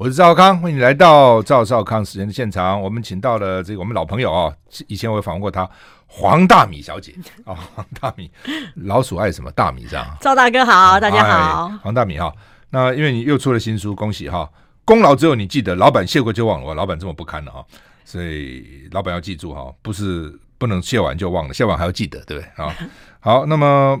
我是赵康，欢迎你来到赵少康时间的现场。我们请到了这个我们老朋友啊、哦，以前我也访问过他，黄大米小姐啊、哦，黄大米，老鼠爱什么大米这样。赵大哥好，大家好，哎、黄大米哈、哦。那因为你又出了新书，恭喜哈、哦！功劳只有你记得，老板谢过就忘了，哇，老板这么不堪的哈、哦，所以老板要记住哈、哦，不是不能谢完就忘了，谢完还要记得，对不对啊？好，那么。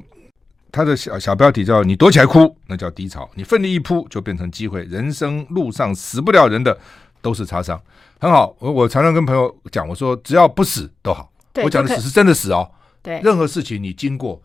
他的小小标题叫“你躲起来哭，那叫低潮；你奋力一扑，就变成机会。人生路上死不了人的，都是擦伤。”很好，我我常常跟朋友讲，我说只要不死都好。我讲的死是真的死哦。对，任何事情你经过，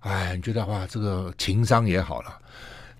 哎，你觉得哇，这个情商也好了，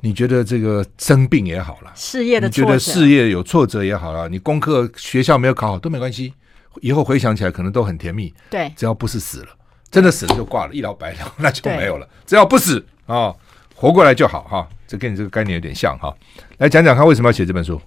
你觉得这个生病也好了，事业的你觉得事业有挫折也好了，你功课学校没有考好都没关系，以后回想起来可能都很甜蜜。对，只要不是死了。真的死了就挂了，一了百了，那就没有了。只要不死啊、哦，活过来就好哈。这跟你这个概念有点像哈。来讲讲看，为什么要写这本书？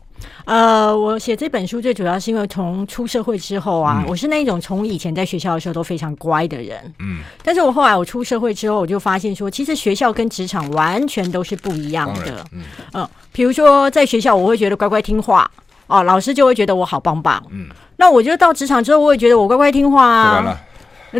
呃，我写这本书最主要是因为从出社会之后啊，嗯、我是那种从以前在学校的时候都非常乖的人，嗯，但是我后来我出社会之后，我就发现说，其实学校跟职场完全都是不一样的。嗯，呃，比如说在学校，我会觉得乖乖听话哦，老师就会觉得我好棒棒。嗯，那我觉得到职场之后，我也觉得我乖乖听话啊。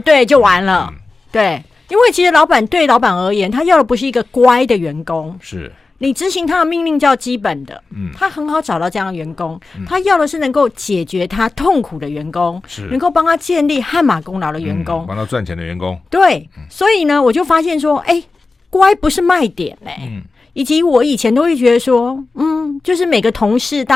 对，就完了。嗯、对，因为其实老板对老板而言，他要的不是一个乖的员工，是你执行他的命令叫基本的。嗯，他很好找到这样的员工，嗯、他要的是能够解决他痛苦的员工，是能够帮他建立汗马功劳的员工，帮、嗯、他赚钱的员工。对，嗯、所以呢，我就发现说，哎，乖不是卖点嘞。嗯，以及我以前都会觉得说，嗯，就是每个同事大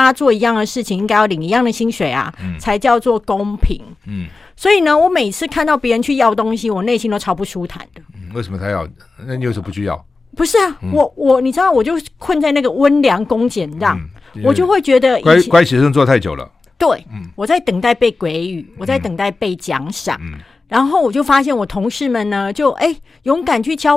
家做一样的事情，应该要领一样的薪水啊，嗯、才叫做公平。嗯。所以呢，我每次看到别人去要东西，我内心都超不舒坦的。嗯，为什么他要？那你为什么不去要？不是啊，嗯、我我你知道，我就困在那个温良恭俭让，嗯、我就会觉得乖乖学生做太久了。对，嗯、我在等待被给予，我在等待被奖赏。嗯、然后我就发现我同事们呢，就哎勇敢去敲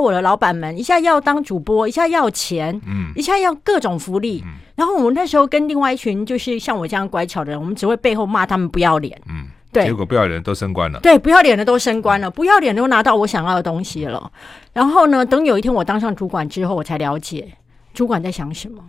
我的老板们，一下要当主播，一下要钱，嗯，一下要各种福利。嗯、然后我们那时候跟另外一群就是像我这样乖巧的人，我们只会背后骂他们不要脸。嗯。对，结果不要脸的都升官了。对，不要脸的都升官了，不要脸的都拿到我想要的东西了。然后呢，等有一天我当上主管之后，我才了解主管在想什么。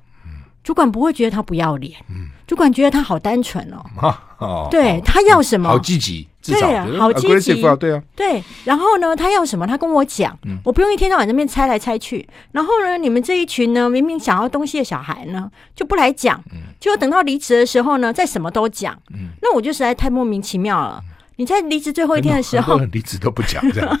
主管不会觉得他不要脸，嗯，主管觉得他好单纯哦。哦，对，他要什么？好积极，对啊，好积极，对啊，对。然后呢，他要什么？他跟我讲，我不用一天到晚在那边猜来猜去。然后呢，你们这一群呢，明明想要东西的小孩呢，就不来讲，就等到离职的时候呢，再什么都讲。那我就实在太莫名其妙了。你在离职最后一天的时候，离职都不讲这样。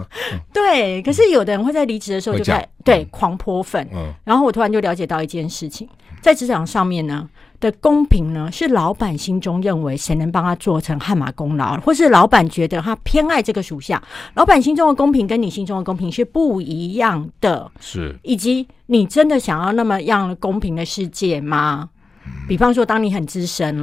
对，可是有的人会在离职的时候就在对狂泼粪。然后我突然就了解到一件事情。在职场上面呢的公平呢，是老板心中认为谁能帮他做成汗马功劳，或是老板觉得他偏爱这个属下。老板心中的公平跟你心中的公平是不一样的，是以及你真的想要那么样公平的世界吗？嗯、比方说，当你很资深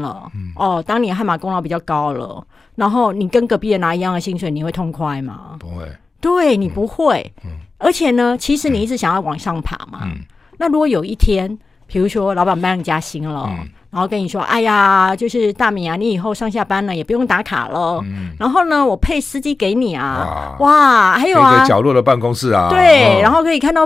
了，嗯、哦，当你汗马功劳比较高了，然后你跟隔壁人拿一样的薪水，你会痛快吗？不会，对你不会。嗯、而且呢，其实你一直想要往上爬嘛。嗯、那如果有一天，比如说，老板帮你加薪了，嗯、然后跟你说：“哎呀，就是大米啊，你以后上下班呢也不用打卡了。嗯”然后呢，我配司机给你啊，哇，哇还有啊，一个角落的办公室啊，对，哦、然后可以看到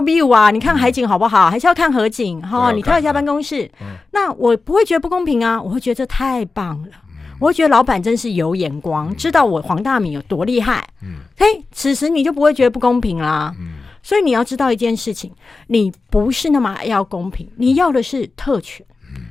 view 啊，你看海景好不好？还是要看河景？哈、哦，你挑一下办公室。嗯、那我不会觉得不公平啊，我会觉得这太棒了，嗯、我会觉得老板真是有眼光，嗯、知道我黄大米有多厉害。嗯，嘿，此时你就不会觉得不公平啦。嗯。所以你要知道一件事情，你不是那么要公平，你要的是特权，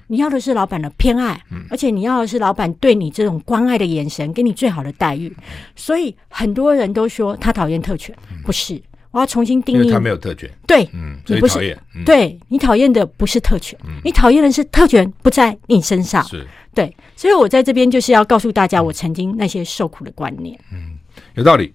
你要的是老板的偏爱，而且你要的是老板对你这种关爱的眼神，给你最好的待遇。所以很多人都说他讨厌特权，不是，我要重新定义，他没有特权，对，你不是，对你讨厌的不是特权，你讨厌的是特权不在你身上，是。对。所以我在这边就是要告诉大家，我曾经那些受苦的观念，嗯，有道理。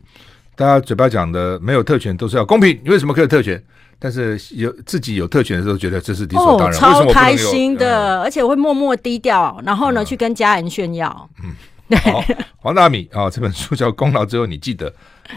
大家嘴巴讲的没有特权都是要公平，你为什么可以有特权？但是有自己有特权的时候，觉得这是理所当然，超开心的，而且我会默默低调，然后呢去跟家人炫耀。嗯，对。黄大米啊，这本书叫《功劳之后你记得》，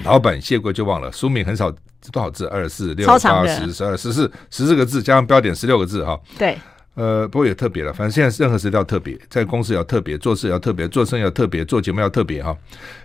老板谢过就忘了。书名很少，多少字？二四六八十十二十四十四个字，加上标点十六个字哈。对。呃，不过也特别了，反正现在任何事都要特别，在公司要特别，做事要特别，做生意要特别，做节目要特别哈。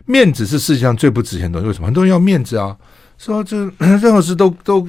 面子是世界上最不值钱的东西，为什么？很多人要面子啊，说这任何事都都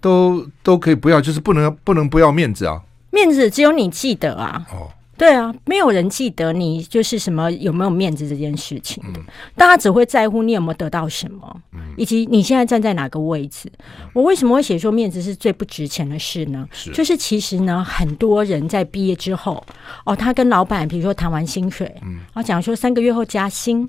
都都可以不要，就是不能不能不要面子啊。面子只有你记得啊。哦，对啊，没有人记得你就是什么有没有面子这件事情的，嗯、大家只会在乎你有没有得到什么，嗯、以及你现在站在哪个位置。嗯、我为什么会写说面子是最不值钱的事呢？是就是其实呢，很多人在毕业之后，哦，他跟老板比如说谈完薪水，嗯，然后讲说三个月后加薪，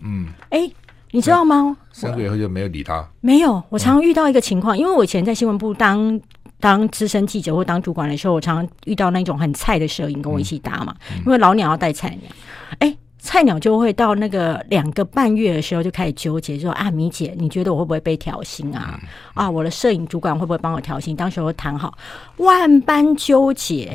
嗯，哎，你知道吗？三个月后就没有理他。没有，我常常遇到一个情况，嗯、因为我以前在新闻部当。当资深记者或当主管的时候，我常常遇到那种很菜的摄影跟我一起搭嘛，因为老鸟要带菜鸟，哎、欸，菜鸟就会到那个两个半月的时候就开始纠结，说啊，米姐，你觉得我会不会被调薪啊？啊，我的摄影主管会不会帮我调薪？当时候谈好，万般纠结，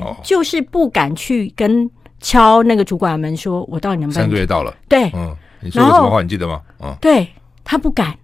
哦、就是不敢去跟敲那个主管门，说我到底能不能？三个月到了，对，嗯，你说过什么话？你记得吗？嗯，对他不敢。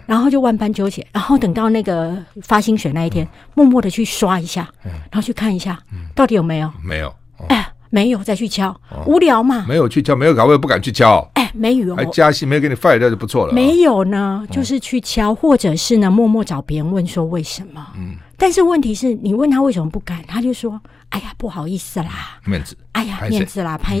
然后就万般纠结，然后等到那个发薪水那一天，默默的去刷一下，然后去看一下，到底有没有？没有。哎，没有，再去敲，无聊嘛。没有去敲，没有搞，我也不敢去敲。哎，没有，还加薪，没有给你 fire 掉就不错了。没有呢，就是去敲，或者是呢，默默找别人问说为什么？嗯。但是问题是你问他为什么不敢，他就说。哎呀，不好意思啦，面子。哎呀，面子啦，拍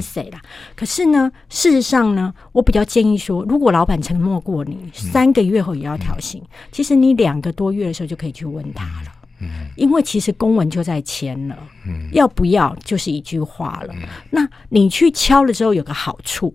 谁啦？可是呢，事实上呢，我比较建议说，如果老板承诺过你三个月后也要调薪，其实你两个多月的时候就可以去问他了。嗯，因为其实公文就在签了，嗯，要不要就是一句话了。那你去敲了之后有个好处，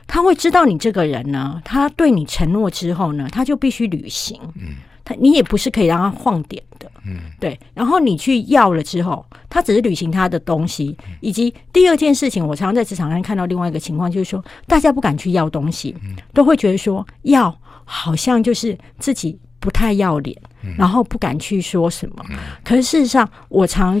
他会知道你这个人呢，他对你承诺之后呢，他就必须履行。嗯。他你也不是可以让他晃点的，嗯，对。然后你去要了之后，他只是履行他的东西。以及第二件事情，我常常在职场上看到另外一个情况，就是说大家不敢去要东西，都会觉得说要好像就是自己不太要脸，然后不敢去说什么。可是事实上，我常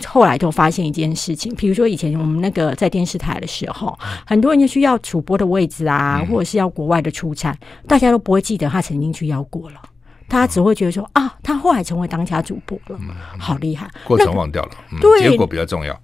后来都发现一件事情，比如说以前我们那个在电视台的时候，很多人就需要主播的位置啊，或者是要国外的出差，大家都不会记得他曾经去要过了。他只会觉得说啊，他后来成为当家主播了，好厉害。过程忘掉了，对，结果比较重要。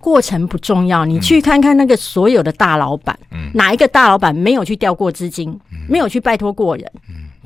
过程不重要，你去看看那个所有的大老板，哪一个大老板没有去调过资金，没有去拜托过人？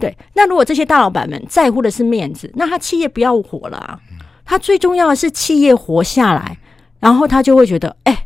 对。那如果这些大老板们在乎的是面子，那他企业不要火了啊。他最重要的是企业活下来，然后他就会觉得，哎。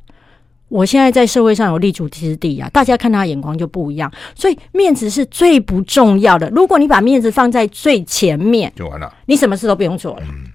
我现在在社会上有立足之地啊，大家看他的眼光就不一样，所以面子是最不重要的。如果你把面子放在最前面，就完了，你什么事都不用做了。嗯，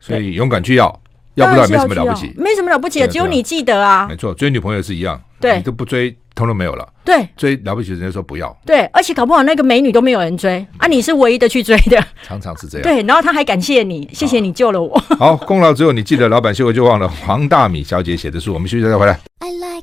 所以勇敢去要，要不然没什么了不起，没什么了不起的，只有你记得啊。没错，追女朋友是一样，对，你都不追，通通没有了。对，追了不起，人家说不要。对，而且搞不好那个美女都没有人追啊，你是唯一的去追的，常常是这样。对，然后他还感谢你，谢谢你救了我。好，功劳只有你记得，老板谢过就忘了。黄大米小姐写的书，我们休息再回来。I like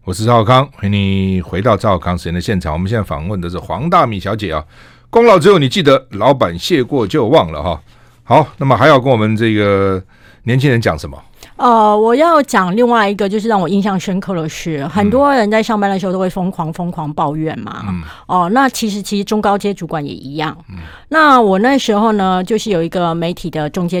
我是赵少康，欢迎你回到赵少康时间的现场。我们现在访问的是黄大米小姐啊，功劳只有你记得，老板谢过就忘了哈。好，那么还要跟我们这个年轻人讲什么？呃，我要讲另外一个，就是让我印象深刻的是，很多人在上班的时候都会疯狂疯狂抱怨嘛。嗯。哦，那其实其实中高阶主管也一样。嗯。那我那时候呢，就是有一个媒体的中阶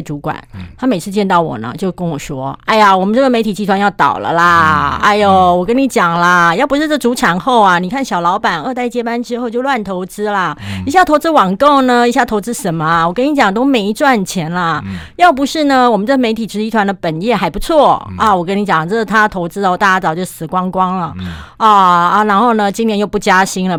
主管，他每次见到我呢，就跟我说：“哎呀，我们这个媒体集团要倒了啦！哎呦，我跟你讲啦，要不是这主产后啊，你看小老板二代接班之后就乱投资啦，一下投资网购呢，一下投资什么啊？我跟你讲都没赚钱啦。要不是呢，我们这媒体集团的本业还。”还不错啊！我跟你讲，这是他投资哦，大家早就死光光了、嗯、啊啊！然后呢，今年又不加薪了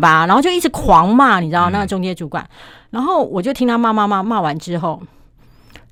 吧？然后就一直狂骂，你知道那个中介主管。嗯、然后我就听他骂骂骂骂完之后，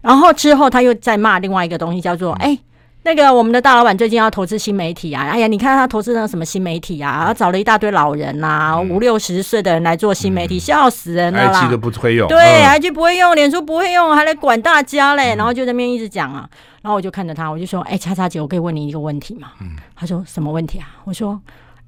然后之后他又在骂另外一个东西，叫做哎。嗯那个我们的大老板最近要投资新媒体啊！哎呀，你看他投资那什么新媒体啊？他找了一大堆老人呐、啊，嗯、五六十岁的人来做新媒体，嗯、笑死人了啦！IG 都不会用，对，IG 不会用，脸书不会用，还来管大家嘞！然后就在那边一直讲啊，然后我就看着他，我就说：“哎，叉叉姐，我可以问你一个问题吗？”嗯、他说：“什么问题啊？”我说：“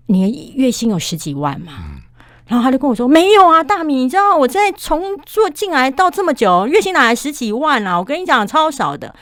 你月薪有十几万吗？”嗯、然后他就跟我说：“没有啊，大米，你知道我在从做进来到这么久，月薪哪来十几万啊？我跟你讲，超少的。”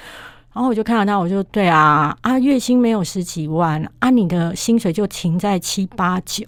然后我就看到他，我就对啊啊，月薪没有十几万啊，你的薪水就停在七八九，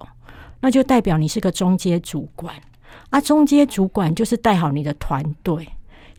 那就代表你是个中阶主管啊。中阶主管就是带好你的团队，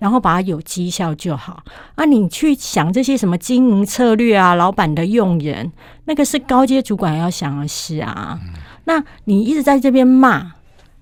然后把它有绩效就好啊。你去想这些什么经营策略啊，老板的用人，那个是高阶主管要想的事啊。那你一直在这边骂，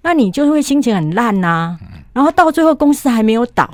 那你就会心情很烂呐。然后到最后公司还没有倒，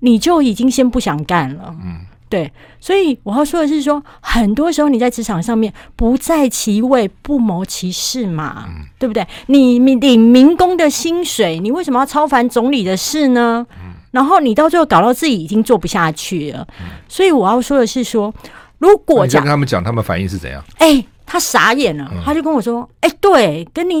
你就已经先不想干了。嗯对，所以我要说的是说，很多时候你在职场上面不在其位不谋其事嘛，对不对？你你领民工的薪水，你为什么要操烦总理的事呢？然后你到最后搞到自己已经做不下去了。嗯、所以我要说的是说，如果讲跟他们讲，他们反应是怎样？哎，他傻眼了，嗯、他就跟我说：“哎，对，跟你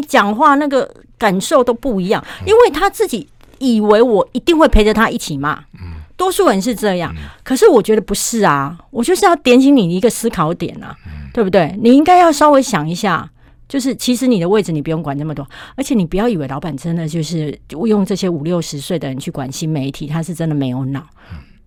讲话那个感受都不一样，嗯、因为他自己以为我一定会陪着他一起骂。”嗯。多数人是这样，可是我觉得不是啊。我就是要点醒你一个思考点啊，对不对？你应该要稍微想一下，就是其实你的位置你不用管那么多，而且你不要以为老板真的就是用这些五六十岁的人去管新媒体，他是真的没有脑。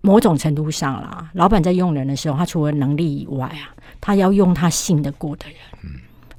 某种程度上啦，老板在用人的时候，他除了能力以外啊，他要用他信得过的人，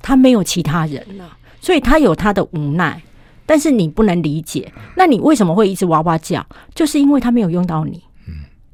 他没有其他人了，所以他有他的无奈。但是你不能理解，那你为什么会一直哇哇叫？就是因为他没有用到你。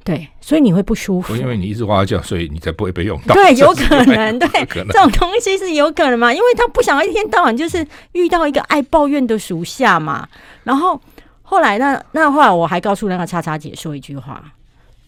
对，所以你会不舒服。因为你一直哇哇叫，所以你才不会被用到。对，有可能，对，这种东西是有可能嘛？因为他不想要一天到晚就是遇到一个爱抱怨的属下嘛。然后后来那那后来我还告诉那个叉叉姐说一句话：“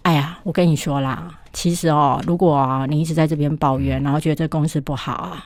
哎呀，我跟你说啦，其实哦，如果你一直在这边抱怨，然后觉得这公司不好啊，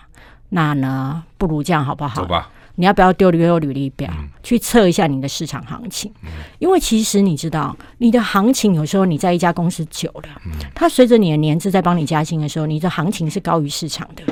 那呢，不如这样好不好？”走吧。你要不要丢丢履历表，去测一下你的市场行情？因为其实你知道，你的行情有时候你在一家公司久了，它随着你的年资在帮你加薪的时候，你的行情是高于市场的。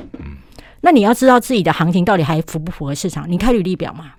那你要知道自己的行情到底还符不符合市场？你开履历表嘛，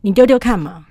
你丢丢看嘛。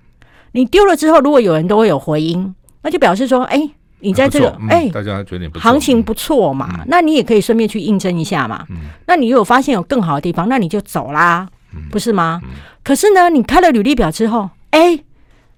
你丢了之后，如果有人都会有回音，那就表示说，哎，你在这个哎，大家觉得行情不错嘛，那你也可以顺便去应征一下嘛。那你如果发现有更好的地方，那你就走啦。不是吗？嗯、可是呢，你开了履历表之后，哎，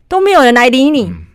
都没有人来理你，嗯、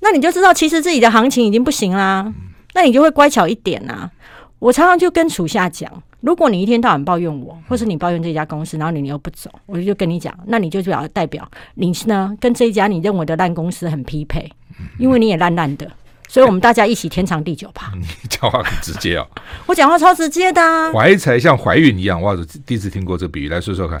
那你就知道其实自己的行情已经不行啦。嗯、那你就会乖巧一点啊。我常常就跟属下讲，如果你一天到晚抱怨我，或是你抱怨这家公司，然后你又不走，我就跟你讲，那你就表代表你呢跟这一家你认为的烂公司很匹配，因为你也烂烂的。所以，我们大家一起天长地久吧。你讲话很直接哦，我讲话超直接的。怀才像怀孕一样，哇！第一次听过这个比喻，来说说看。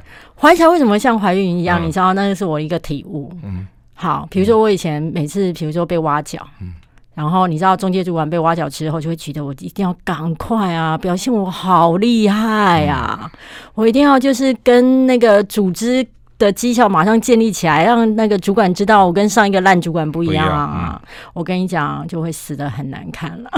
怀才为什么像怀孕一样？你知道，那个是我一个体悟。嗯，好，比如说我以前每次，比如说被挖角，嗯，然后你知道中介主管被挖角之后，就会觉得我一定要赶快啊，表现我好厉害啊，我一定要就是跟那个组织。的绩效马上建立起来，让那个主管知道我跟上一个烂主管不一样啊！我跟你讲，就会死的很难看了。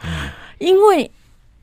因为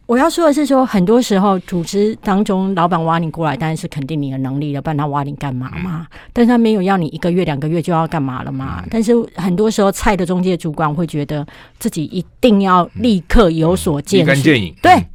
我要说的是说，说很多时候组织当中，老板挖你过来，当然是肯定你的能力了，不然他挖你干嘛嘛？但是他没有要你一个月、两个月就要干嘛了嘛？但是很多时候，菜的中介主管会觉得自己一定要立刻有所见，立竿见影。对，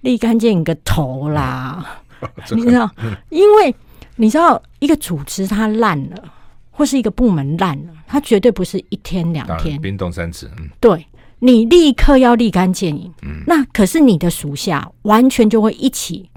立竿见影个头啦！你知道，因为。你知道一个组织它烂了，或是一个部门烂了，它绝对不是一天两天，冰冻三尺。嗯，对，你立刻要立竿见影。嗯，那可是你的属下完全就会一起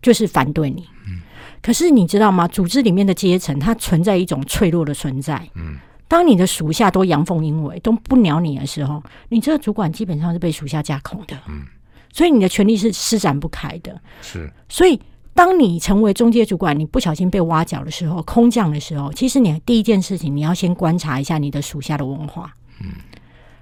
就是反对你。嗯，可是你知道吗？组织里面的阶层它存在一种脆弱的存在。嗯，当你的属下都阳奉阴违，都不鸟你的时候，你这个主管基本上是被属下架空的。嗯，所以你的权力是施展不开的。是，所以。当你成为中介主管，你不小心被挖角的时候，空降的时候，其实你第一件事情，你要先观察一下你的属下的文化，嗯，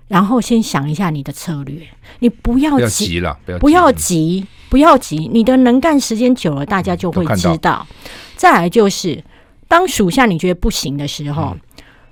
然后先想一下你的策略，你不要急了，不要急，不要急，你的能干时间久了，大家就会知道。再来就是，当属下你觉得不行的时候，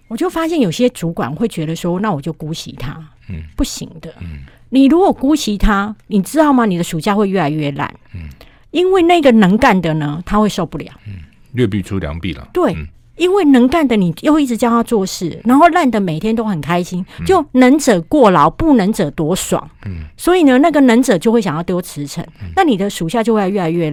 我就发现有些主管会觉得说，那我就姑息他，嗯，不行的，嗯，你如果姑息他，你知道吗？你的暑假会越来越烂，嗯。因为那个能干的呢，他会受不了。嗯，劣币出良币了。对，嗯、因为能干的你又一直教他做事，然后烂的每天都很开心，就能者过劳，不能者多爽。嗯，所以呢，那个能者就会想要丢辞呈，嗯、那你的属下就会越来越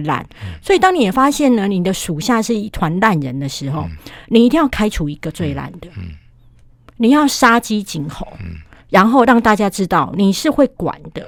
烂。嗯、所以当你也发现呢，你的属下是一团烂人的时候，嗯、你一定要开除一个最烂的。嗯，你要杀鸡儆猴，嗯、然后让大家知道你是会管的。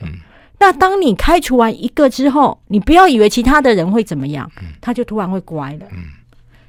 嗯。那当你开除完一个之后，你不要以为其他的人会怎么样，他就突然会乖了。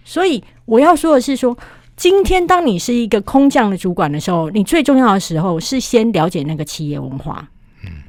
所以我要说的是说，今天当你是一个空降的主管的时候，你最重要的时候是先了解那个企业文化，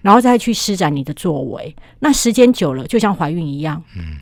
然后再去施展你的作为。那时间久了，就像怀孕一样，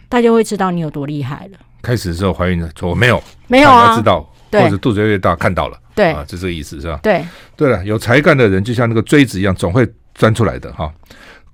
大家会知道你有多厉害了。开始的时候怀孕的时候没有，没有啊，知道，或者肚子越大看到了，对啊，就这个意思是吧？对，对了，有才干的人就像那个锥子一样，总会。钻出来的哈。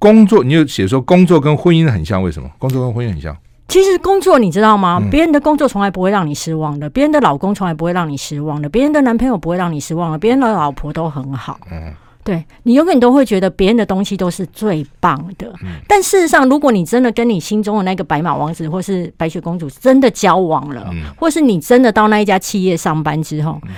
工作，你有写说工作跟婚姻很像，为什么？工作跟婚姻很像？其实工作你知道吗？别人的工作从来不会让你失望的，别人的老公从来不会让你失望的，别人的男朋友不会让你失望的，别人的老婆都很好。嗯。对，你永远都会觉得别人的东西都是最棒的，嗯、但事实上，如果你真的跟你心中的那个白马王子或是白雪公主真的交往了，嗯、或是你真的到那一家企业上班之后，嗯、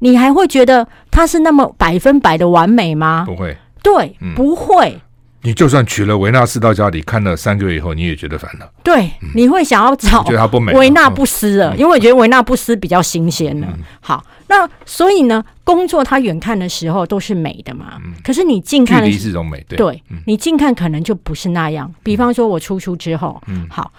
你还会觉得他是那么百分百的完美吗？不会，对，嗯、不会。你就算娶了维纳斯到家里，看了三个月以后，你也觉得烦了。对，嗯、你会想要找觉得他不美维纳不斯了，嗯、因为我觉得维纳不斯比较新鲜了。嗯、好。那所以呢，工作它远看的时候都是美的嘛。嗯、可是你近看的，距离是种美。对，对嗯、你近看可能就不是那样。比方说，我出书之后，嗯，好，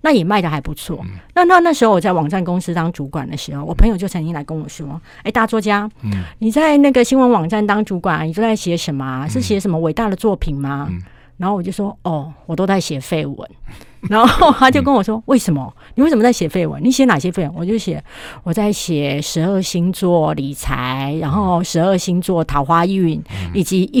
那也卖的还不错。嗯、那那那时候我在网站公司当主管的时候，我朋友就曾经来跟我说：“哎、欸，大作家，嗯，你在那个新闻网站当主管，你都在写什么、啊？是写什么伟大的作品吗？”嗯、然后我就说：“哦，我都在写废文。”然后他就跟我说：“嗯、为什么？你为什么在写废文？你写哪些废文？”我就写我在写十二星座理财，然后十二星座桃花运，嗯、以及一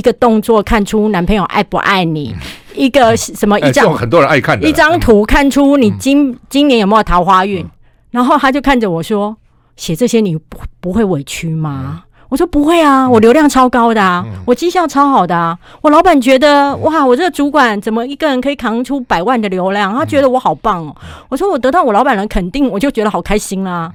个动作看出男朋友爱不爱你，嗯、一个什么一张、欸、很多人爱看的一张图看出你今、嗯、今年有没有桃花运。嗯、然后他就看着我说：“写这些你不不会委屈吗？”嗯我说不会啊，我流量超高的啊，嗯、我绩效超好的啊，我老板觉得哇，我这个主管怎么一个人可以扛出百万的流量？他觉得我好棒哦。嗯、我说我得到我老板的肯定，我就觉得好开心啦、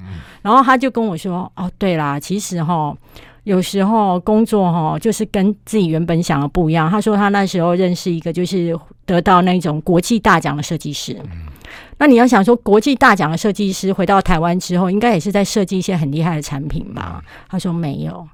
然后他就跟我说：“哦，对啦，其实哈，有时候工作哈，就是跟自己原本想的不一样。”他说他那时候认识一个就是得到那种国际大奖的设计师。嗯那你要想说，国际大奖的设计师回到台湾之后，应该也是在设计一些很厉害的产品吧？他说没有，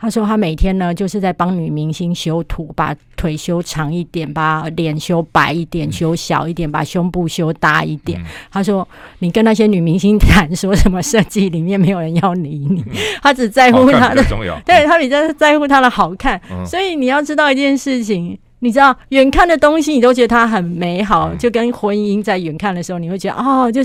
他说他每天呢就是在帮女明星修图，把腿修长一点，把脸修白一点，修小一点，把胸部修大一点。嗯、他说你跟那些女明星谈说什么设计，里面没有人要理你，他只在乎他的，对他比较在乎他的好看。嗯、所以你要知道一件事情。你知道远看的东西，你都觉得它很美好，就跟婚姻在远看的时候，你会觉得哦，就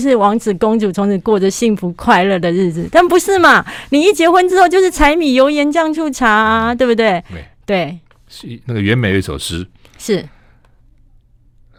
是王子公主从此过着幸福快乐的日子。但不是嘛？你一结婚之后，就是柴米油盐酱醋茶啊，对不对？对，是那个袁枚有一首诗，是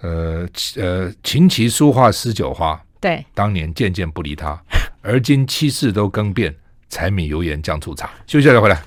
呃呃，琴棋书画诗酒花。对，当年件件不离他，而今七事都更变，柴米油盐酱醋茶。休息一下再回来。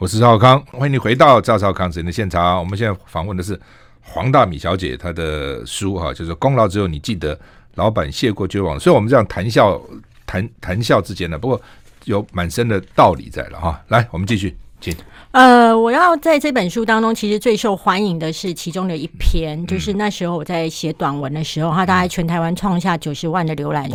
我是赵康，欢迎你回到赵少康主持的现场。我们现在访问的是黄大米小姐，她的书哈，就是功劳只有你记得，老板谢过就忘了。所以，我们这样谈笑谈谈笑之间呢，不过有蛮深的道理在了哈。来，我们继续，请。呃，我要在这本书当中，其实最受欢迎的是其中的一篇，嗯、就是那时候我在写短文的时候，它大概全台湾创下九十万的浏览数，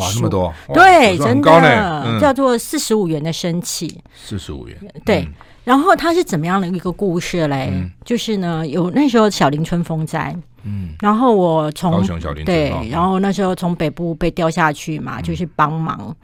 哇，那么多，对，真的、嗯、叫做四十五元的生气，四十五元，对。嗯、然后它是怎么样的一个故事嘞？嗯、就是呢，有那时候小林春风灾。嗯，然后我从对，然后那时候从北部被调下去嘛，就去帮忙。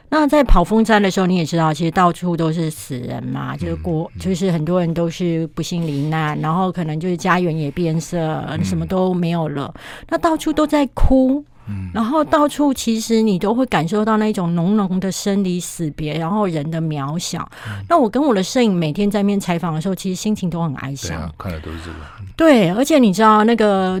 那在跑风灾的时候，你也知道，其实到处都是死人嘛，就是过，就是很多人都是不幸罹难，然后可能就是家园也变色，什么都没有了，那到处都在哭。嗯，然后到处其实你都会感受到那种浓浓的生离死别，然后人的渺小。嗯、那我跟我的摄影每天在面采访的时候，其实心情都很哀伤。看的都是这个。对，而且你知道那个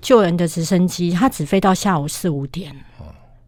救人的直升机，它只飞到下午四五点。哦、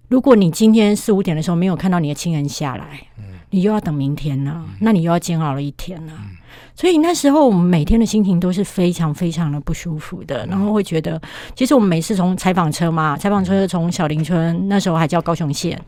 如果你今天四五点的时候没有看到你的亲人下来，嗯、你又要等明天了，嗯、那你又要煎熬了一天了。嗯所以那时候我们每天的心情都是非常非常的不舒服的，然后会觉得，其实我们每次从采访车嘛，采访车从小林村那时候还叫高雄县，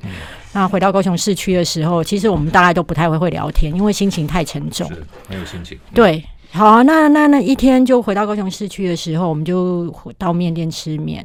那回到高雄市区的时候，其实我们大概都不太会会聊天，因为心情太沉重，是没有心情。对，好啊，那那那一天就回到高雄市区的时候，我们就到面店吃面，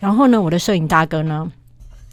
然后呢，我的摄影大哥呢，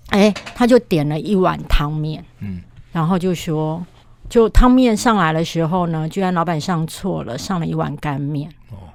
哎，他就点了一碗汤面，嗯，然后就说。就汤面上来的时候呢，居然老板上错了，上了一碗干面。哦，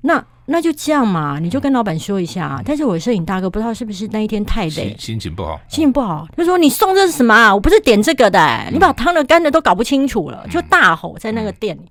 那那就这样嘛，你就跟老板说一下。嗯、但是我摄影大哥不知道是不是那一天太累，心，心情不好，心情不好，就说你送这是什么啊？我不是点这个的、欸，嗯、你把汤的干的都搞不清楚了，就大吼在那个店里。嗯、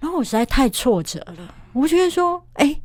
然后我实在太挫折了，我觉得说，哎、欸，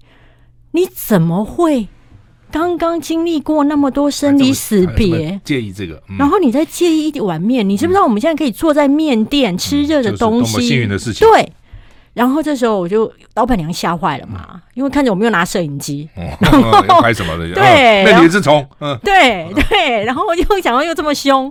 你怎么会刚刚经历过那么多生离死别，介意这个，然后你再介意一碗面，你知不知道我们现在可以坐在面店吃热的东西？幸运的事情。对。然后这时候我就老板娘吓坏了嘛，因为看着我们又拿摄影机，要拍什么的？对，那你是从嗯，对对，然后我就想到又这么凶。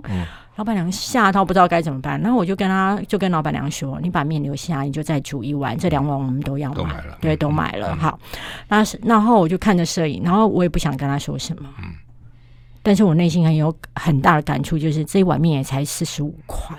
老板娘吓到不知道该怎么办，然后我就跟他就跟老板娘说：“你把面留下，你就再煮一碗，这两碗我们都要买。”都买了，对，都买了。好，那然后我就看着摄影，然后我也不想跟他说什么。嗯，但是我内心很有很大的感触，就是这一碗面也才四十五块，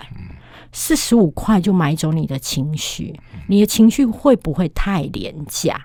四十五块就买走你的情绪，你的情绪会不会太廉价？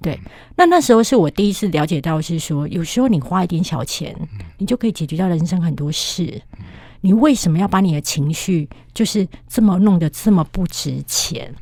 对，那那时候是我第一次了解到，是说有时候你花一点小钱，你就可以解决掉人生很多事。你为什么要把你的情绪就是这么弄得这么不值钱？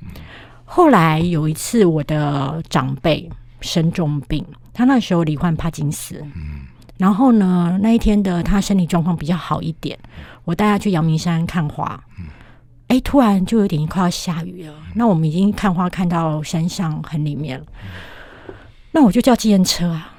后来有一次，我的长辈生重病，他那时候罹患帕金斯。然后呢，那一天的他身体状况比较好一点，我带他去阳明山看花。哎，突然就有点快要下雨了。那我们已经看花看到山上很里面了。那我就叫计程车啊。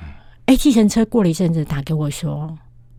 哎，计程车过了一阵子打给我说：“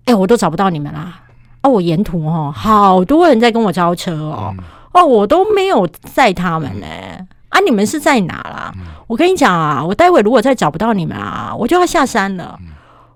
哎，我都找不到你们啦。”哦，我沿途哦，好多人在跟我招车哦，嗯、哦，我都没有载他们呢。嗯、啊，你们是在哪啦？嗯、我跟你讲啊，我待会如果再找不到你们啊，我就要下山了。嗯、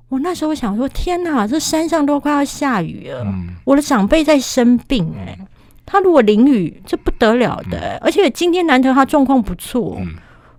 我那时候想说，天哪，这山上都快要下雨了，嗯、我的长辈在生病哎，他如果淋雨，这不得了的。嗯、而且今天难得他状况不错，嗯、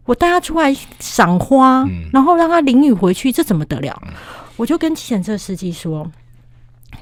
我带他出来赏花，嗯、然后让他淋雨回去，这怎么得了？嗯、我就跟计程车司机说。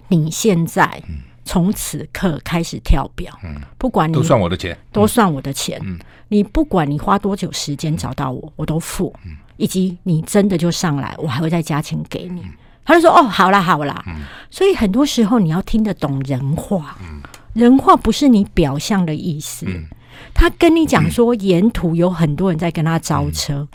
你现在从此刻开始跳表，嗯、不管你都算我的钱，都算我的钱。嗯、你不管你花多久时间找到我，我都付。嗯、以及你真的就上来，我还会再加钱给你。嗯、他就说：“哦，好啦，好啦。嗯”所以很多时候你要听得懂人话，嗯、人话不是你表象的意思。嗯他跟你讲说，沿途有很多人在跟他招车，嗯、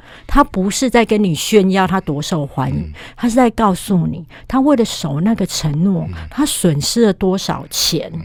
他不是在跟你炫耀他多受欢迎，嗯、他是在告诉你，他为了守那个承诺，嗯、他损失了多少钱。嗯、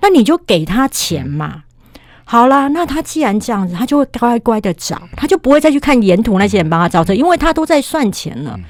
那你就给他钱嘛。嗯、好啦，那他既然这样子，他就会乖乖的找，他就不会再去看沿途那些人帮他招车，因为他都在算钱了。嗯、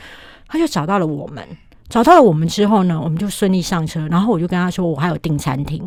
他就找到了我们，找到了我们之后呢，我们就顺利上车。然后我就跟他说，我还有订餐厅。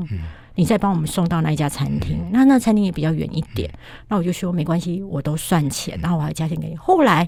嗯你再帮我们送到那一家餐厅，那那餐厅也比较远一点。那我就说没关系，我都算钱，然后我还加钱给你。后来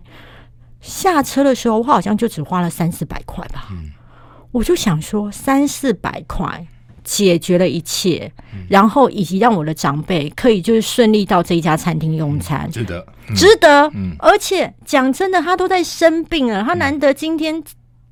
下车的时候，我好像就只花了三四百块吧。我就想说，三四百块解决了一切，然后以及让我的长辈可以就是顺利到这一家餐厅用餐，值得，值得。而且讲真的，他都在生病了，他难得今天。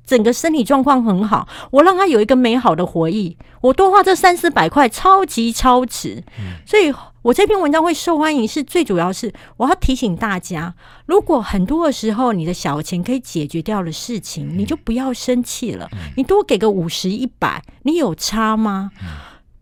整个身体状况很好，我让他有一个美好的回忆，我多花这三四百块，超级超值。嗯、所以，我这篇文章会受欢迎，是最主要是我要提醒大家，如果很多的时候你的小钱可以解决掉的事情，嗯、你就不要生气了。嗯、你多给个五十一百，你有差吗？嗯、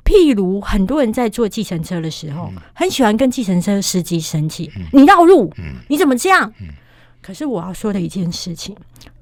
譬如很多人在坐计程车的时候，嗯、很喜欢跟计程车司机生气，嗯、你绕路，嗯、你怎么这样？嗯、可是我要说的一件事情。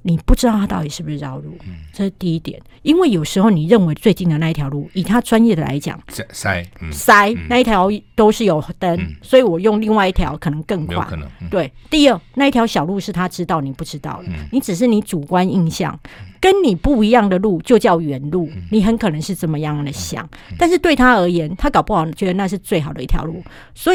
你不知道他到底是不是绕路，嗯、这是第一点。因为有时候你认为最近的那一条路，以他专业的来讲，塞、嗯、塞那一条都是有灯，嗯、所以我用另外一条可能更快。对，第二那一条小路是他知道你不知道的，嗯、你只是你主观印象，跟你不一样的路就叫原路，嗯、你很可能是这么样的想。嗯、但是对他而言，他搞不好觉得那是最好的一条路。所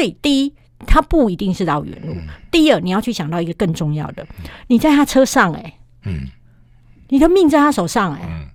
以第一，他不一定是绕远路；嗯、第二，你要去想到一个更重要的，你在他车上、欸，哎。嗯，你的命在他手上哎、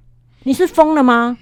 你是疯了吗？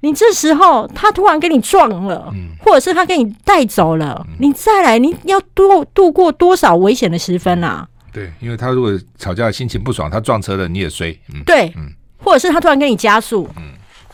你这时候他突然给你撞了，嗯、或者是他给你带走了，嗯、你再来，你要度度过多少危险的时分啊？对，因为他如果吵架心情不爽，他撞车了你也衰。嗯、对，嗯、或者是他突然给你加速，嗯，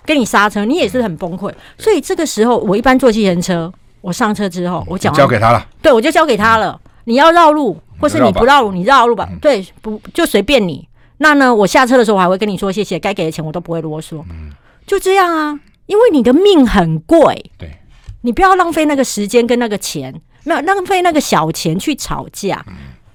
给你刹车，你也是很崩溃。嗯、所以这个时候，我一般坐计程车，我上车之后，我讲交给他了，对，我就交给他了。嗯、你要绕路。或是你不绕路，你绕路吧。嗯、对，不就随便你。那呢，我下车的时候我还会跟你说谢谢，该给的钱我都不会啰嗦。嗯，就这样啊，因为你的命很贵。对，你不要浪费那个时间跟那个钱，没有浪费那个小钱去吵架。嗯，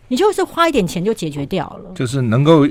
你就是花一点钱就解决掉了。就是能够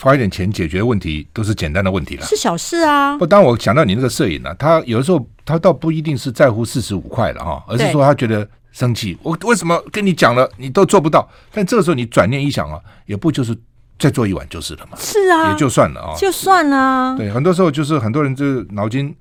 花一点钱解决问题，都是简单的问题了，是小事啊。不，当我想到你那个摄影呢、啊，他有的时候他倒不一定是在乎四十五块了哈，而是说他觉得。生气，我为什么跟你讲了，你都做不到？但这个时候你转念一想啊，也不就是再做一碗就是了嘛。是啊，也就算了啊，就算了。对，很多时候就是很多人就是脑筋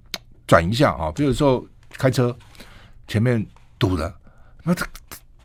转一下啊，比如说开车前面堵了，那他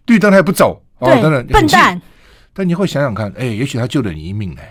绿灯他也不走，哦，等等，笨蛋。但你会想想看，哎，也许他救了你一命呢。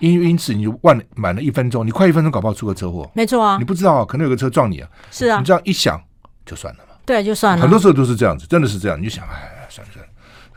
因因此你就万满了一分钟，你快一分钟搞不好出个车祸。没错啊，你不知道可能有个车撞你啊。是啊，你这样一想就算了嘛。对，就算了。很多时候都是这样子，真的是这样。你就想，哎，算了算了，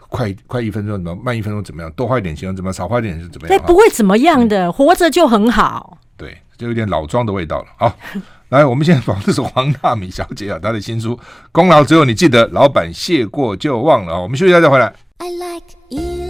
快快一分钟怎么，慢一分钟怎么样？多花一点钱怎么样？少花一点钱怎么样？对，不会怎么样的，活着就很好。对，就有点老庄的味道了。好，来，我们现在访的是黄大米小姐啊，她的新书《功劳只有你记得，老板谢过就忘了》啊。我们休息一下再回来。I like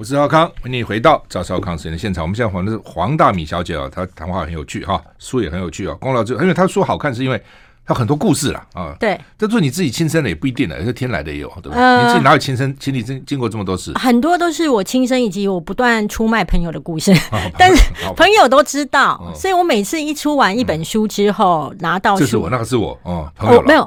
我是赵康，欢迎你回到赵少康时间的现场。我们现在访的是黄大米小姐啊，她谈话很有趣哈，书也很有趣啊。功劳就因为她说好看，是因为她很多故事了啊。对，这做你自己亲身的也不一定的，是天来的也有，对不对？呃、你自己哪有亲身经历经经过这么多事？很多都是我亲身以及我不断出卖朋友的故事，哦、但是朋友都知道，哦、所以我每次一出完一本书之后，嗯、拿到书，这是我，那个是我哦，朋友我没有，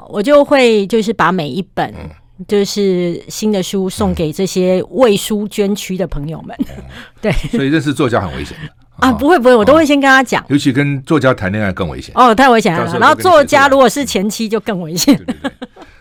我就会就是把每一本。嗯就是新的书送给这些为书捐躯的朋友们，嗯、对，所以认识作家很危险的啊！不会不会，我都会先跟他讲，尤其跟作家谈恋爱更危险哦，太危险了。然后作家如果是前妻就更危险。对对对。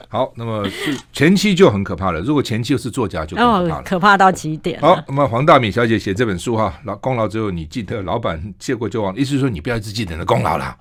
好，那么前妻就很可怕了。如果前妻又是作家，就更可怕了，哦，可怕到极点。好，那么黄大敏小姐写这本书哈，老功劳只有你记得，老板谢过就忘，意思是说你不要一直记得你的功劳了。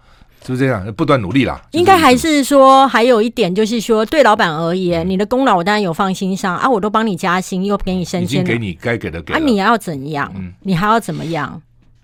是不是这样？不断努力啦。应该还是说，还有一点就是说，对老板而言，你的功劳我当然有放心上啊，我都帮你加薪，又给你升迁，给你该给的给。啊，你要怎样？你还要怎么样？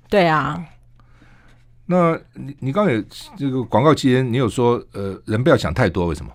对啊。那你你刚才这个广告期间，你有说呃，人不要想太多，为什么？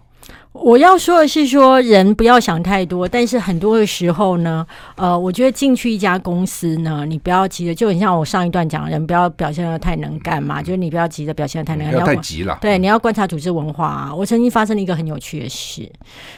我要说的是，说人不要想太多，但是很多的时候呢，呃，我觉得进去一家公司呢，你不要急着，就很像我上一段讲的，人不要表现的太能干嘛，嗯、就是你不要急着表现的太能干，不要太急了。对，你要观察组织文化、啊。我曾经发生了一个很有趣的事，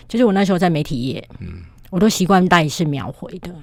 就是我那时候在媒体业，嗯，我都习惯带是秒回的，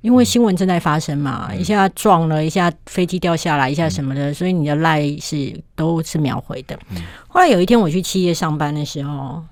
因为新闻正在发生嘛，嗯、一下撞了一下飞机掉下来一下什么的，嗯、所以你的赖是都是秒回的。嗯、后来有一天我去企业上班的时候。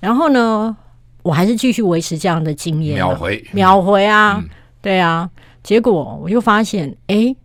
然后呢，我还是继续维持这样的经验，秒回秒回啊，嗯、对啊。结果我就发现，哎，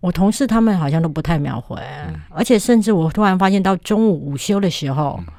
我同事他们好像都不太秒回，嗯、而且甚至我突然发现，到中午午休的时候，嗯、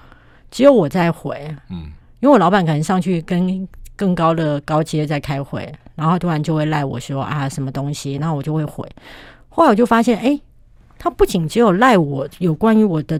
只有我在回。嗯，因为我老板可能上去跟更高的高阶在开会，然后突然就会赖我说啊什么东西，然后我就会回。后来我就发现，哎，他不仅只有赖我有关于我的。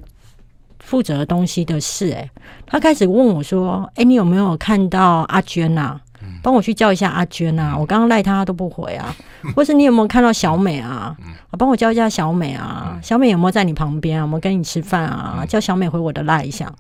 负责的东西的事，哎，他开始问我说：“哎，你有没有看到阿娟啊？帮我去叫一下阿娟啊！我刚刚赖他，都不回啊。或是你有没有看到小美啊？啊，帮我叫一下小美啊！小美有没有在你旁边啊？有没有跟你吃饭啊？叫小美回我的赖一下。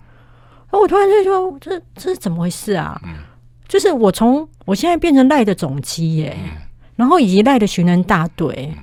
我突然就说：这这是怎么回事啊？就是我从我现在变成赖的总机耶，然后以及赖的寻人大队。”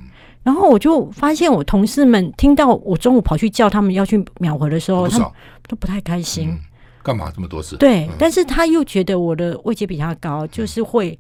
然后我就发现，我同事们听到我中午跑去叫他们要去秒回的时候，他们都不太开心。嗯、干嘛这么多事？对，嗯、但是他又觉得我的位阶比他高，就是会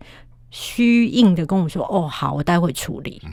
虚应的跟我说：“哦，好，我待会处理。嗯”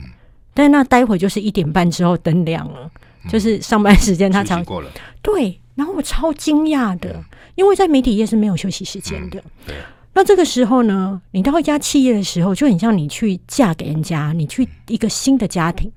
但那待会就是一点半之后灯亮了，嗯、就是上班时间他常过了。对，然后我超惊讶的，嗯、因为在媒体业是没有休息时间的。嗯、对。那这个时候呢，你到一家企业的时候，就很像你去嫁给人家，你去一个新的家庭。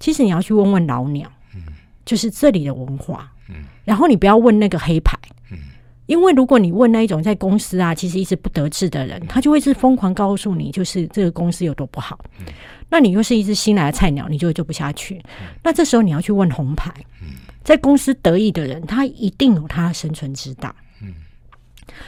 其实你要去问问老鸟，就是这里的文化。然后你不要问那个黑牌，因为如果你问那一种在公司啊，其实一直不得志的人，他就会是疯狂告诉你，就是这个公司有多不好。那你又是一只新来的菜鸟，你就会做不下去。那这时候你要去问红牌，在公司得意的人，他一定有他的生存之道。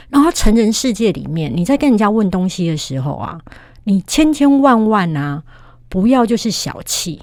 然后成人世界里面，你在跟人家问东西的时候啊，你千千万万啊，不要就是小气。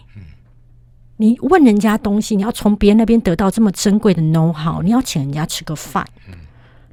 你问人家东西，你要从别人那边得到这么珍贵的 know how，你要请人家吃个饭。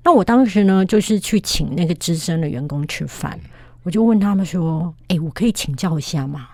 那我当时呢，就是去请那个资深的员工吃饭，我就问他们说：“哎，我可以请教一下吗？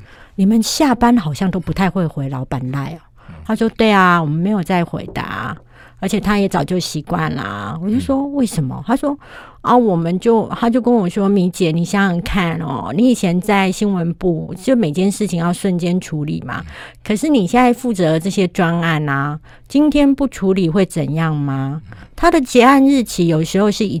你们下班好像都不太会回老板赖啊？”他说：“对啊，我们没有再回答。”而且他也早就习惯了，我就说为什么？他说啊，我们就他就跟我说，米姐，你想想看哦，你以前在新闻部，就每件事情要瞬间处理嘛。可是你现在负责这些专案啊，今天不处理会怎样吗？他的结案日期有时候是一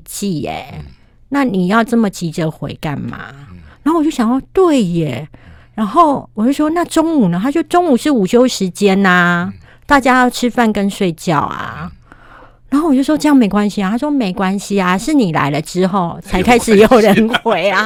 季耶。那你要这么急着回干嘛？然后我就想说，对耶。然后我就说，那中午呢？他说中午是午休时间呐、啊，大家要吃饭跟睡觉啊。然后我就说这样没关系啊。他说没关系啊，是你来了之后才开始有人回啊。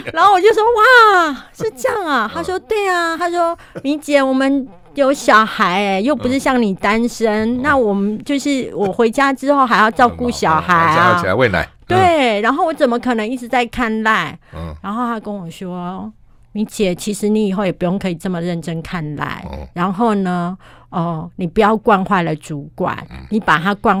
然后我就说哇，是这样啊。他说对啊。他说米姐，我们有小孩、欸，又不是像你单身。那我们就是我回家之后还要照顾小孩啊，起来喂奶。对，然后我怎么可能一直在看赖？然后他跟我说。米姐，其实你以后也不用可以这么认真看来。哦、然后呢，哦、呃，你不要惯坏了主管，嗯、你把他惯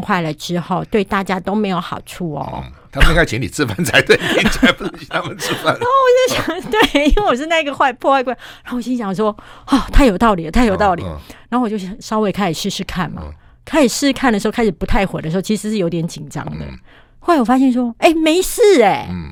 坏了之后，对大家都没有好处哦。嗯、他们应该请你吃饭才对，你才不是请他们吃饭。然 后我就想，对，因为我是那个坏破坏鬼。然后我心想说，哦，太有道理了，太有道理。然后我就想稍微开始试试看嘛。嗯、开始试试看的时候，开始不太火的时候，其实是有点紧张的。嗯、后来我发现说，哎，没事哎。嗯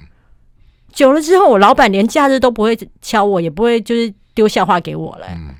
久了之后，我老板连假日都不会敲我，也不会就是丢笑话给我了，嗯、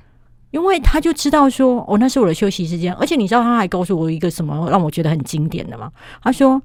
因为他就知道说，哦，那是我的休息时间。而且你知道他还告诉我一个什么让我觉得很经典的吗？他说，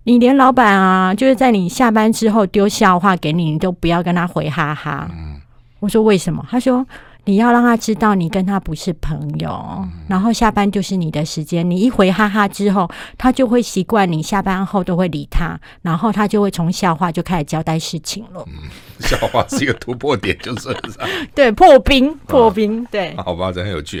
你连老板啊，就是在你下班之后丢笑话给你，你都不要跟他回哈哈。嗯、我说为什么？他说。你要让他知道你跟他不是朋友，嗯、然后下班就是你的时间。你一回哈哈之后，他就会习惯你下班后都会理他，然后他就会从笑话就开始交代事情了。嗯，笑话是一个突破点，就是 对破冰破冰。啊、对，好吧，这很有趣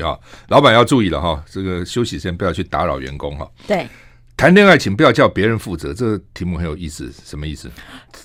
啊。老板要注意了哈，这个休息时间不要去打扰员工哈。对，谈恋爱请不要叫别人负责，这个题目很有意思，什么意思？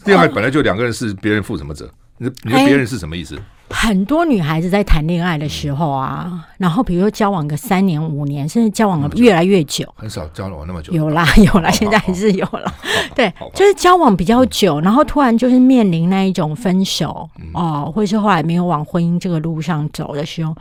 恋爱本来就两个人是别人负什么责？你你说别人是什么意思？欸很多女孩子在谈恋爱的时候啊，然后比如说交往个三年五年，甚至交往了越来越久，很少交往那么久。有啦有啦，现在还是有了。对，就是交往比较久，然后突然就是面临那一种分手哦，或者是后来没有往婚姻这个路上走的时候，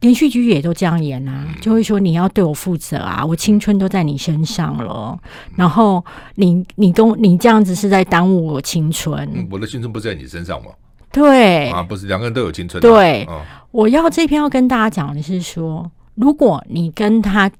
连续剧也都这样演啊，就会说你要对我负责啊，我青春都在你身上了，然后你你跟你这样子是在耽误我青春。我的青春不在你身上吗？对啊，不是两个人都有青春。对，哦、我要这篇要跟大家讲的是说，如果你跟他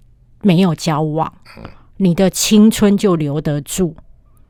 没有交往，嗯、你的青春就留得住，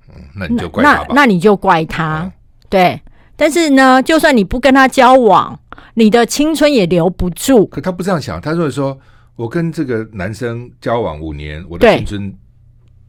嗯、那你就怪他吧。那那你就怪他，嗯、对。但是呢，就算你不跟他交往，你的青春也留不住。可他不这样想，他就是说，我跟这个男生交往五年，我的青春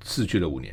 逝去了五年。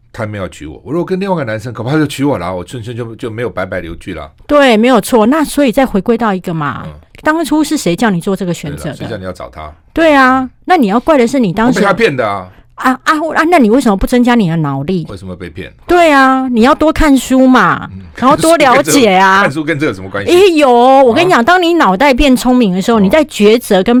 他没有娶我，我如果跟另外一个男生，恐怕就娶我了，我瞬间就就没有白白留居了。对，没有错。那所以再回归到一个嘛，嗯、当初是谁叫你做这个选择的？谁叫你要找他？对啊，那你要怪的是你当时被他骗的啊。啊啊啊！那你为什么不增加你的脑力？为什么被骗？对啊，你要多看书嘛，嗯、然后多了解啊。看书跟这个有什么关系？哎、欸，有，我跟你讲，啊、当你脑袋变聪明的时候，你在抉择跟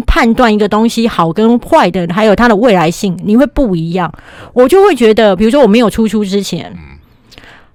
判断一个东西好跟坏的，还有它的未来性，你会不一样。我就会觉得，比如说我没有出书之前，嗯、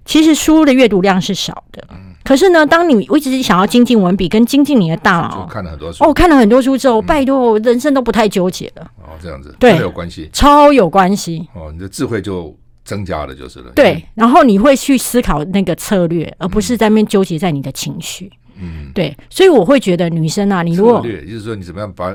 其实书的阅读量是少的。嗯可是呢，当你我一直想要精进文笔跟精进你的大脑，看了很多书哦，看了很多书之后，拜托，我人生都不太纠结了。哦，这样子，对，有关系，超有关系。哦，你的智慧就增加了，就是了。对，然后你会去思考那个策略，而不是在那边纠结在你的情绪。嗯，对，所以我会觉得女生啊，你如果策略，就是说你怎么样把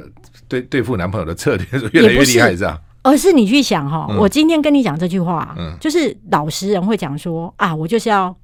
对对付男朋友的策略越来越厉害，这样？而是你去想哈，我今天跟你讲这句话，嗯，就是老实人会讲说啊，我就是要。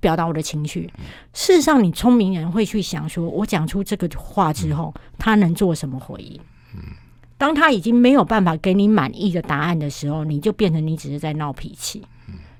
表达我的情绪。事实上，你聪明人会去想说，我讲出这个话之后，他能做什么回应？当他已经没有办法给你满意的答案的时候，你就变成你只是在闹脾气。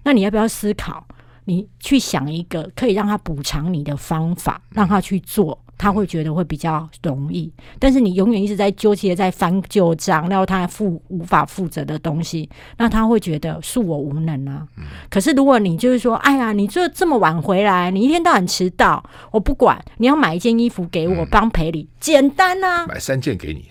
那你要不要思考？你去想一个可以让他补偿你的方法，让他去做。他会觉得会比较容易，但是你永远一直在纠结，在翻旧账，然后他负无法负责的东西，那他会觉得恕我无能啊。嗯、可是如果你就是说，哎呀，你这这么晚回来，你一天到晚迟到，我不管，你要买一件衣服给我帮赔礼，简单啊，买三件给你，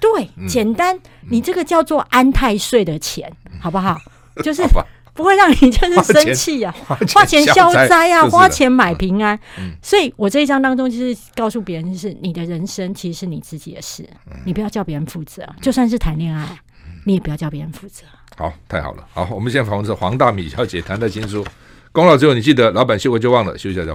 对，嗯、简单，你这个叫做安泰税的钱，嗯、好不好？就是。不会让你就是生气呀，花钱消灾啊，花钱买平安。所以我这一章当中就是告诉别人，就是你的人生其实是你自己的事，你不要叫别人负责。就算是谈恋爱，你也不要叫别人负责。好，太好了。好，我们现在访问的是黄大米小姐谈的新书《功劳只有你记得》，老板休过就忘了，休息一下再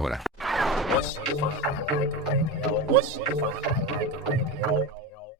回来。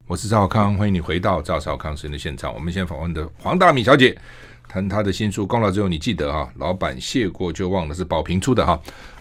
我是赵少康，欢迎你回到赵少康时间的现场。我们现在访问的黄大米小姐。谈他的新书《功劳只有你记得》啊，老板谢过就忘了，是宝平出的哈。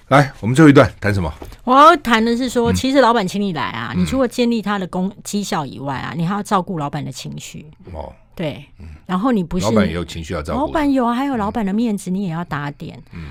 来，我们最后一段谈什么？我要谈的是说，其实老板请你来啊，嗯、你除了建立他的工绩效以外啊，你还要照顾老板的情绪。哦。对，然后你不是老板也有情绪要照顾，老板有啊，还有老板的面子你也要打点。嗯，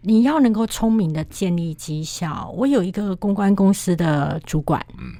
你要能够聪明的建立绩效。我有一个公关公司的主管，嗯，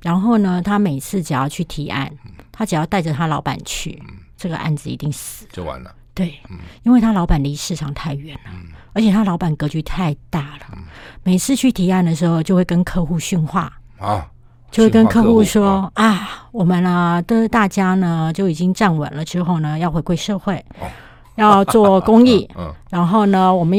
然后呢，他每次只要去提案，他只要带着他老板去，这个案子一定死就完了。对，因为他老板离市场太远了。而且他老板格局太大了，嗯、每次去提案的时候，就会跟客户训话啊，就会跟客户说啊，啊，我们呢的大家呢就已经站稳了，之后呢要回归社会，哦、要做公益，然后呢我们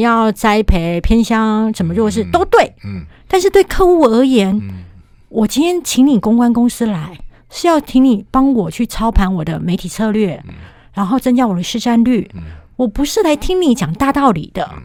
要栽培偏乡什么弱势、嗯、都对，嗯，但是对客户而言，嗯、我今天请你公关公司来，是要请你帮我去操盘我的媒体策略，嗯、然后增加我的市占率，嗯、我不是来听你讲大道理的。嗯。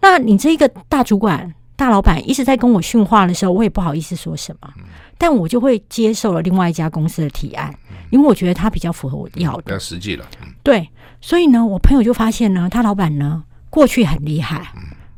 那你这一个大主管、大老板一直在跟我训话的时候，我也不好意思说什么，但我就会接受了另外一家公司的提案，因为我觉得他比较符合我要的，比较实际了。对，所以呢，我朋友就发现呢，他老板呢过去很厉害，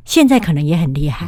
现在可能也很厉害，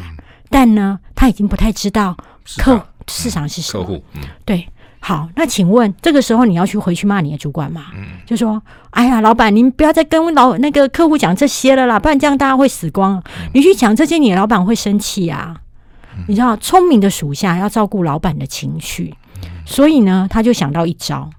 但呢，他已经不太知道客市场是什么，客户，对。好，那请问这个时候你要去回去骂你的主管吗？嗯，就说，哎呀，老板，您不要再跟老那个客户讲这些了啦，不然这样大家会死光。嗯、你去讲这些，你的老板会生气啊。嗯、你知道，聪明的属下要照顾老板的情绪，嗯、所以呢，他就想到一招，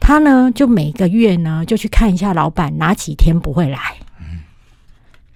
他呢就每个月呢就去看一下老板哪几天不会来，嗯、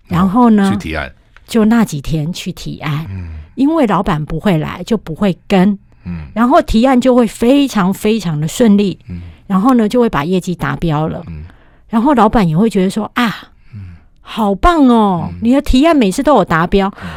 然后呢去提案，就那几天去提案，嗯、因为老板不会来，就不会跟。嗯，然后提案就会非常非常的顺利，嗯，然后呢就会把业绩达标了，嗯，然后老板也会觉得说啊，嗯，好棒哦，嗯，你的提案每次都有达标，嗯，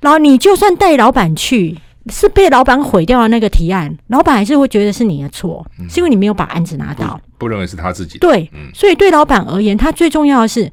然后你就算带老板去，是被老板毁掉的那个提案，老板还是会觉得是你的错，嗯，是因为你没有把案子拿到，不，不认为是他自己的，对，嗯，所以对老板而言，他最重要的是。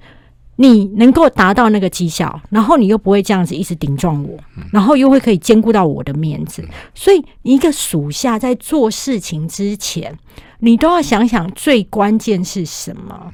你能够达到那个绩效，然后你又不会这样子一直顶撞我，然后又会可以兼顾到我的面子，所以一个属下在做事情之前，你都要想想最关键是什么。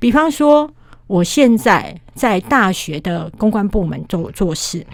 比方说，我现在在大学的公关部门做做事，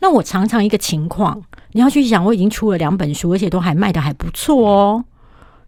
那我常常一个情况，你要去想，我已经出了两本书，而且都还卖得还不错哦。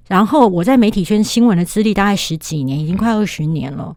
然后我在媒体圈新闻的资历大概十几年，已经快二十年了。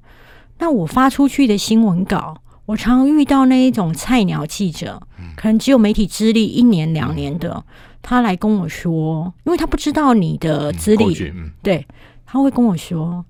那我发出去的新闻稿，我常常遇到那一种菜鸟记者，可能只有媒体资历一年两年的，他来跟我说，因为他不知道你的资历，对，他会跟我说，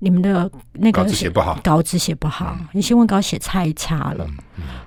你们的那个稿子写不好，稿子写不好，你新闻稿写太差了，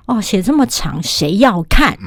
哦，写这么长，谁要看？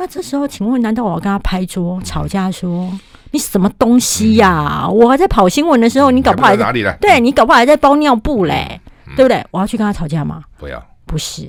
那这时候，请问，难道我要跟他拍桌吵架说？你什么东西呀、我还在跑新闻的时候，你搞不好还在哪里来？对，你搞不好还在包尿布嘞，嗯、对不对？我要去跟他吵架吗？不要，不是。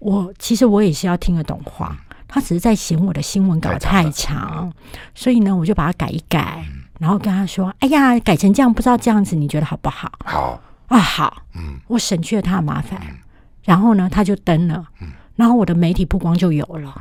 我其实我也是要听得懂话，他只是在嫌我的新闻稿太长，所以呢，我就把它改一改，嗯、然后跟他说：“哎呀，改成这样，不知道这样子你觉得好不好？”好啊，好，嗯，我省去了他的麻烦，嗯、然后呢，他就登了，嗯、然后我的媒体曝光就有了。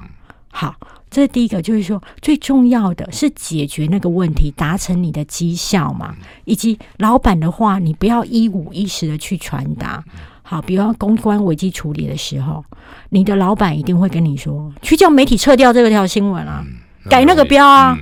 嗯、好。这是第一个，就是说最重要的是解决那个问题，达成你的绩效嘛，以及老板的话，你不要一五一十的去传达。好，比如公关危机处理的时候，你的老板一定会跟你说，去叫媒体撤掉这个条新闻啊，改那个标啊，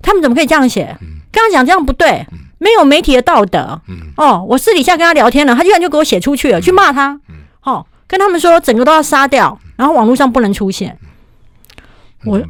他们怎么可以这样写？刚刚讲这样不对，没有媒体的道德。哦，我私底下跟他聊天了，他居然就给我写出去了，去骂他。好，跟他们说整个都要杀掉，然后网络上不能出现。我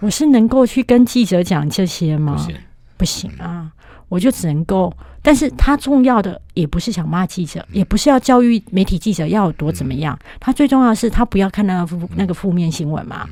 我是能够去跟记者讲这些吗？不行，不行啊！我就只能够，但是他重要的也不是想骂记者，也不是要教育媒体记者要有多怎么样。他最重要的是他不要看那个负那个负面新闻嘛，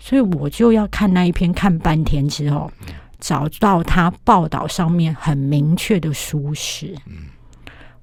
所以我就要看那一篇，看半天之后，找到他报道上面很明确的疏失。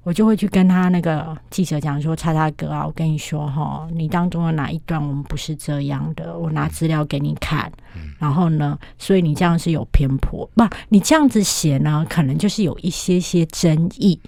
我就会去跟他那个记者讲说：“叉叉哥啊，我跟你说哈，你当中的哪一段我们不是这样的？我拿资料给你看，然后呢，所以你这样是有偏颇，不，你这样子写呢，可能就是有一些些争议。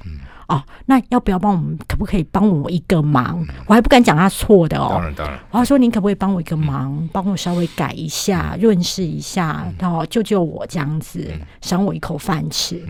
哦，那要不要帮我们？可不可以帮我一个忙？我还不敢讲他错的哦。当然，当然。我要说，您可不可以帮我一个忙，帮我稍微改一下，润饰一下，然后救救我这样子，赏我一口饭吃。”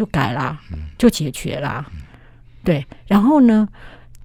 就改啦，就解决啦。对，然后呢，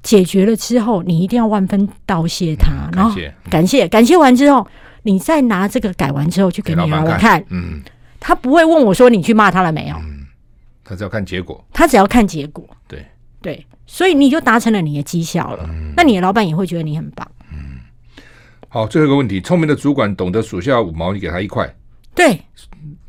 解决了之后，你一定要万分道谢他，嗯、然后感谢。感谢完之后，你再拿这个改完之后去给你老板看，嗯，他不会问我说你去骂他了没有，嗯，他只要看结果，他只要看结果，对。对，所以你就达成了你的绩效了，嗯、那你的老板也会觉得你很棒，嗯。好，最后一个问题，聪明的主管懂得属下五毛，你给他一块。对，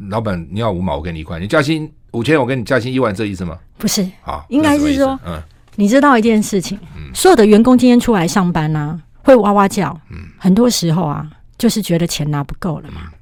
老板，你要五毛，我给你一块。你加薪五千，我跟你加薪一万，这意思吗？不是，好，应该是说，嗯，你知道一件事情，嗯，所有的员工今天出来上班呢、啊，会哇哇叫，嗯，很多时候啊，就是觉得钱拿不够了嘛，嗯、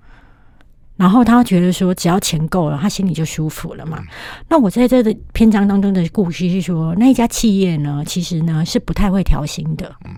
然后他觉得说，只要钱够了，他心里就舒服了嘛。嗯、那我在这个篇章当中的故事是说，那一家企业呢，其实呢是不太会调薪的，嗯。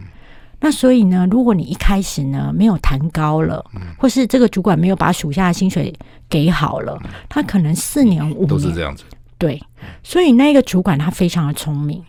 那所以呢，如果你一开始呢没有谈高了，嗯、或是这个主管没有把属下的薪水给好了，嗯、他可能四年五年都是这样子。对，所以那个主管他非常的聪明，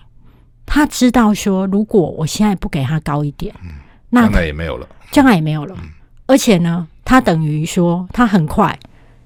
他知道说，如果我现在不给他高一点，嗯、那将来也没有了，将来也没有了。嗯、而且呢，他等于说他很快，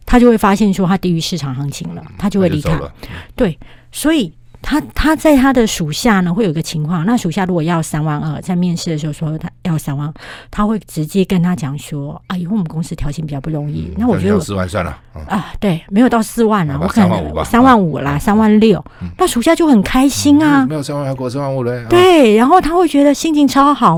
他就会发现说他低于市场行情了，他就会离开。嗯、对，所以。他他在他的属下呢，会有一个情况。那属下如果要三万二，在面试的时候说他要三万，他会直接跟他讲说：“啊，以后我们公司调薪比较不容易。嗯”那我觉得四万算了、嗯、啊，对，没有到四万了，我可能三万五啦，三万六。那属下就很开心啊，嗯、没有三万还过三万五嘞。对，然后他会觉得心情超好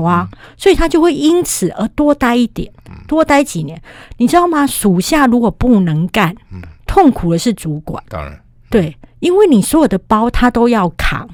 啊，嗯、所以他就会因此而多待一点，多待几年。你知道吗？属下如果不能干，嗯、痛苦的是主管。当然，对。因为你所有的包他都要扛。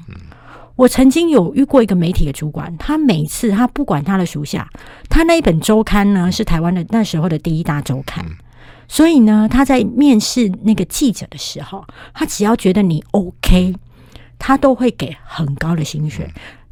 我曾经有遇过一个媒体的主管，他每次他不管他的属下，他那一本周刊呢是台湾的那时候的第一大周刊，所以呢他在面试那个记者的时候，他只要觉得你 OK，他都会给很高的薪水，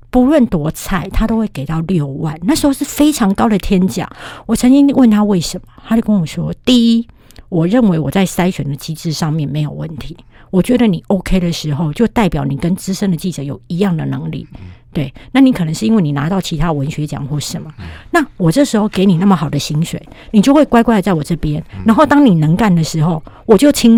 不论多菜，他都会给到六万，那时候是非常高的天价。我曾经问他为什么，他就跟我说：第一，我认为我在筛选的机制上面没有问题。我觉得你 OK 的时候，就代表你跟资深的记者有一样的能力，对。那你可能是因为你拿到其他文学奖或什么，那我这时候给你那么好的薪水，你就会乖乖的在我这边。然后当你能干的时候，我就轻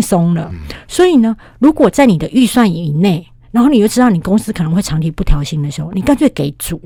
松了。所以呢，如果在你的预算以内，然后你又知道你公司可能会长期不调薪的时候，你干脆给主，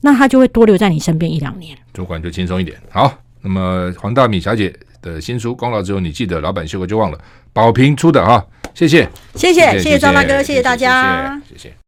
那他就会多留在你身边一两年，主管就轻松一点。好，那么黄大米小姐的新书《功劳只有你记得》，老板修过就忘了，宝平出的哈。谢谢，谢谢，谢谢张大哥，谢谢大家，谢谢。